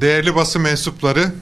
Değerli basın mensupları,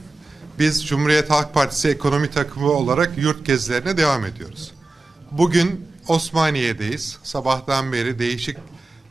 biz Cumhuriyet Halk Partisi ekonomi takımı olarak yurt gezilerine devam ediyoruz. Bugün Osmaniye'deyiz. Sabahtan beri değişik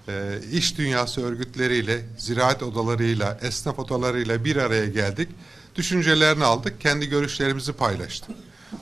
e, iş dünyası örgütleriyle, ziraat odalarıyla, esnaf odalarıyla bir araya geldik. Düşüncelerini aldık, kendi görüşlerimizi paylaştık.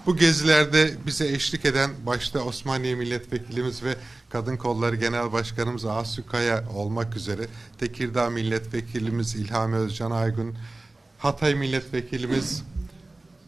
Bu gezilerde bize eşlik eden başta Osmaniye Milletvekilimiz ve Kadın Kolları Genel Başkanımız Asu Kaya olmak üzere Tekirdağ Milletvekilimiz İlhami Özcan Aygun, Hatay Milletvekilimiz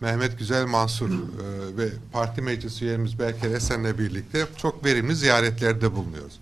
Mehmet Güzel Mansur e, ve parti meclis üyemiz Berker Esen'le birlikte çok verimli ziyaretlerde bulunuyoruz.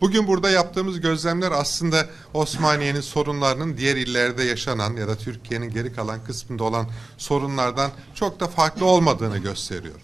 Bugün burada yaptığımız gözlemler aslında Osmaniye'nin sorunlarının diğer illerde yaşanan ya da Türkiye'nin geri kalan kısmında olan sorunlardan çok da farklı olmadığını gösteriyor.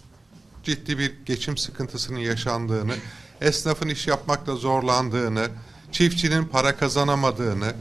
Ciddi bir geçim sıkıntısının yaşandığını, esnafın iş yapmakta zorlandığını, çiftçinin para kazanamadığını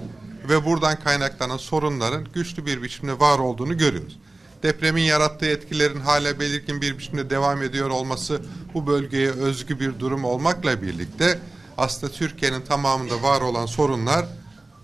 ve buradan kaynaklanan sorunların güçlü bir biçimde var olduğunu görüyoruz. Depremin yarattığı etkilerin hala belirgin bir biçimde devam ediyor olması bu bölgeye özgü bir durum olmakla birlikte aslında Türkiye'nin tamamında var olan sorunlar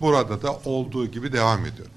burada da olduğu gibi devam ediyor.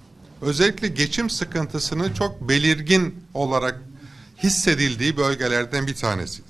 Özellikle geçim sıkıntısının çok belirgin olarak hissedildiği bölgelerden bir tanesi.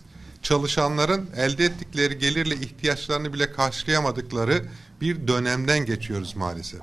Çalışanların elde ettikleri gelirle ihtiyaçlarını bile karşılayamadıkları bir dönemden geçiyoruz maalesef.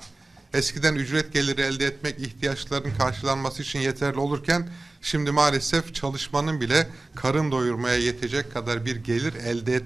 Eskiden ücret geliri elde etmek ihtiyaçların karşılanması için yeterli olurken şimdi maalesef çalışmanın bile karın doyurmaya yetecek kadar bir gelir elde et,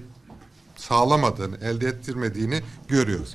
sağlamadığını, elde ettirmediğini görüyoruz.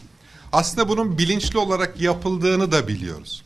Aslında bunun bilinçli olarak yapıldığını da biliyoruz.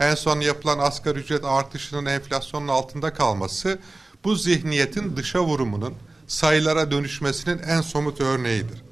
En son yapılan asgari ücret artışının enflasyonun altında kalması bu zihniyetin dışa vurumunun sayılara dönüşmesinin en somut örneğidir.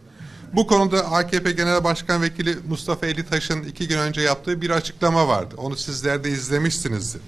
Bu konuda AKP Genel Başkan Vekili Mustafa Elitaş'ın iki gün önce yaptığı bir açıklama vardı. Onu sizler de izlemişsinizdir.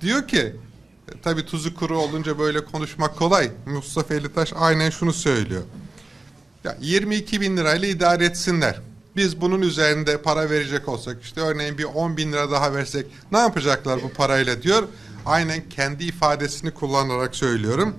Diyor ki, tabi tuzu kuru olunca böyle konuşmak kolay. Mustafa Elitaş aynen şunu söylüyor. Ya 22 bin lirayla idare etsinler. Biz bunun üzerinde para verecek olsak işte örneğin bir 10 bin lira daha versek ne yapacaklar bu parayla diyor. Aynen kendi ifadesini kullanarak söylüyorum.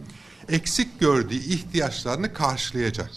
Eksik gördüğü ihtiyaçlarını karşılayacak.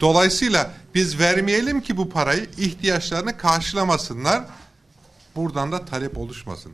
Dolayısıyla biz vermeyelim ki bu parayı ihtiyaçlarını karşılamasınlar. Buradan da talep oluşmasın.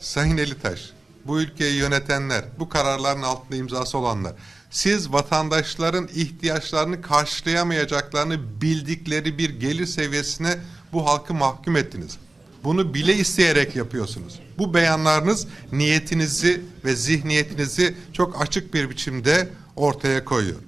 Sayın Elitaş, bu ülkeyi yönetenler, bu kararların altında imzası olanlar, siz vatandaşların ihtiyaçlarını karşılayamayacaklarını bildikleri bir gelir seviyesine bu halkı mahkum ettiniz. Bunu bile isteyerek yapıyorsunuz. Bu beyanlarınız niyetinizi ve zihniyetinizi çok açık bir biçimde ortaya koyuyor.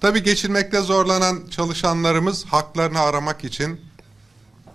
Tabii geçinmekte zorlanan çalışanlarımız haklarını aramak için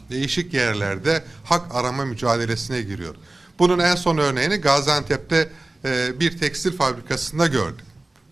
değişik yerlerde hak arama mücadelesine giriyor. Bunun en son örneğini Gaziantep'te e, bir tekstil fabrikasında gördük.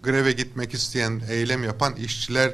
Greve gitmek isteyen, eylem yapan işçiler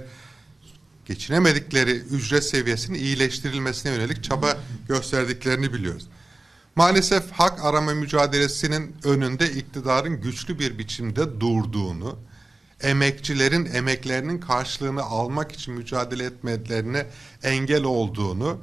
geçinemedikleri ücret seviyesinin iyileştirilmesine yönelik çaba gösterdiklerini biliyoruz. Maalesef hak arama mücadelesinin önünde iktidarın güçlü bir biçimde durduğunu, emekçilerin emeklerinin karşılığını almak için mücadele etmelerine engel olduğunu,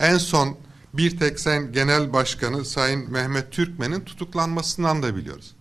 en son bir tek sen genel başkanı Sayın Mehmet Türkmen'in tutuklanmasından da biliyoruz.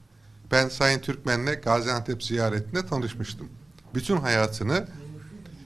Ben Sayın Türkmen'le Gaziantep ziyaretinde tanışmıştım. Bütün hayatını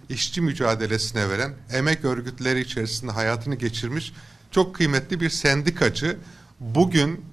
işçi mücadelesine veren, emek örgütleri içerisinde hayatını geçirmiş çok kıymetli bir sendikacı bugün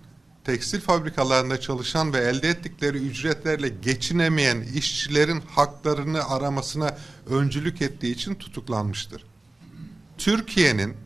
tekstil fabrikalarında çalışan ve elde ettikleri ücretlerle geçinemeyen işçilerin haklarını aramasına öncülük ettiği için tutuklanmıştır. Türkiye'nin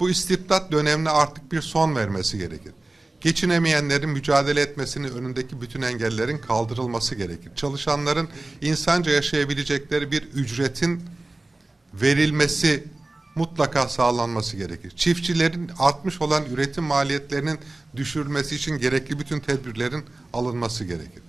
bu istibdat dönemine artık bir son vermesi gerekir. Geçinemeyenlerin mücadele etmesinin önündeki bütün engellerin kaldırılması gerekir. Çalışanların insanca yaşayabilecekleri bir ücretin verilmesi mutlaka sağlanması gerekir. Çiftçilerin artmış olan üretim maliyetlerinin düşürülmesi için gerekli bütün tedbirlerin alınması gerekir.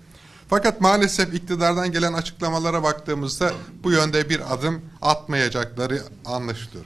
Fakat maalesef iktidardan gelen açıklamalara baktığımızda bu yönde bir adım atmayacakları anlaşılıyor.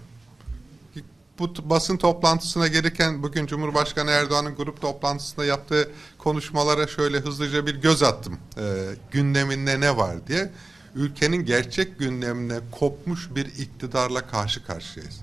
Bu basın toplantısına gelirken bugün Cumhurbaşkanı Erdoğan'ın grup toplantısında yaptığı konuşmalara şöyle hızlıca bir göz attım. Ee, gündeminde ne var diye. Ülkenin gerçek gündemine kopmuş bir iktidarla karşı karşıyayız.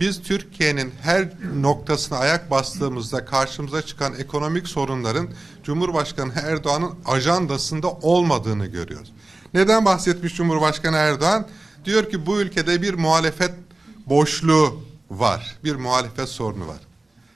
Biz Türkiye'nin her noktasına ayak bastığımızda karşımıza çıkan ekonomik sorunların Cumhurbaşkanı Erdoğan'ın ajandasında olmadığını görüyoruz. Neden bahsetmiş Cumhurbaşkanı Erdoğan? Diyor ki bu ülkede bir muhalefet boşluğu var. Bir muhalefet sorunu var.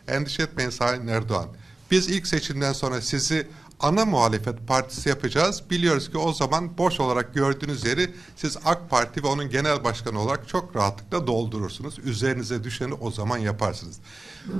Endişe etmeyin Sayın Erdoğan. Biz ilk seçimden sonra sizi ana muhalefet partisi yapacağız. Biliyoruz ki o zaman boş olarak gördüğünüz yeri siz AK Parti ve onun genel başkanı olarak çok rahatlıkla doldurursunuz. Üzerinize düşeni o zaman yaparsınız.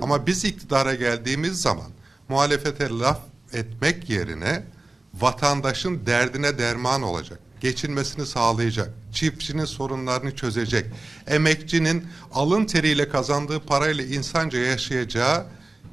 Ama biz iktidara geldiğimiz zaman muhalefete laf etmek yerine vatandaşın derdine derman olacak. Geçinmesini sağlayacak. Çiftçinin sorunlarını çözecek. Emekçinin alın teriyle kazandığı parayla insanca yaşayacağı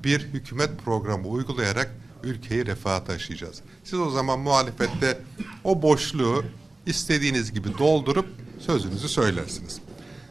bir hükümet programı uygulayarak ülkeyi refaha taşıyacağız. Siz o zaman muhalefette o boşluğu istediğiniz gibi doldurup sözünüzü söylersiniz.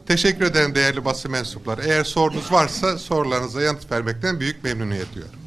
Teşekkür ederim değerli basın mensupları. Eğer sorunuz varsa sorularınıza yanıt vermekten büyük memnuniyet duyuyorum.